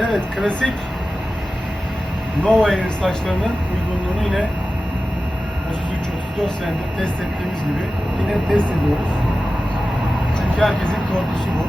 Evet, klasik Nova Air saçlarının uygunluğunu yine 33-34 senedir test ettiğimiz gibi yine test ediyoruz. Çünkü herkesin korkusu bu.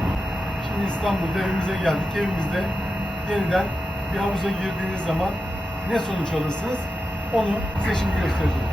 Şimdi İstanbul'da evimize geldik. Evimizde yeniden bir havuza girdiğiniz zaman ne sonuç alırsınız onu size şimdi göstereceğim.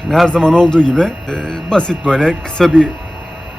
Şimdi her zaman olduğu gibi e, basit böyle kısa bir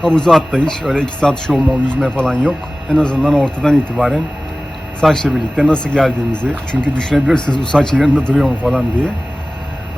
havuza atlayış. Öyle iki saat şov mov yüzme falan yok. En azından ortadan itibaren saçla birlikte nasıl geldiğimizi çünkü düşünebilirsiniz bu saç yerinde duruyor mu falan diye.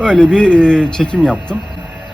Öyle bir e, çekim yaptım.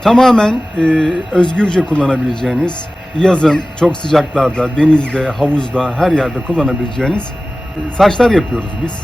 Tamamen e, özgürce kullanabileceğiniz, yazın çok sıcaklarda, denizde, havuzda, her yerde kullanabileceğiniz e, saçlar yapıyoruz biz.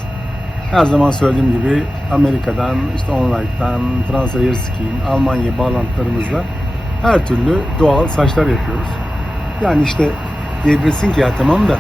Her zaman söylediğim gibi Amerika'dan, işte Online'dan, Fransa Airski'nin, Almanya bağlantılarımızla her türlü doğal saçlar yapıyoruz. Yani işte diyebilirsin ki ya tamam da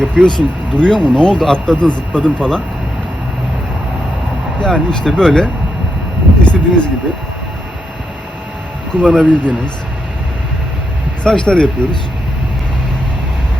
yapıyorsun duruyor mu ne oldu atladın zıpladın falan. Yani işte böyle istediğiniz gibi kullanabildiğiniz saçlar yapıyoruz.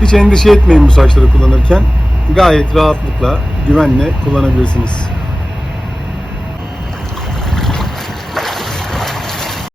Hiç endişe etmeyin bu saçları kullanırken. Gayet rahatlıkla, güvenle kullanabilirsiniz.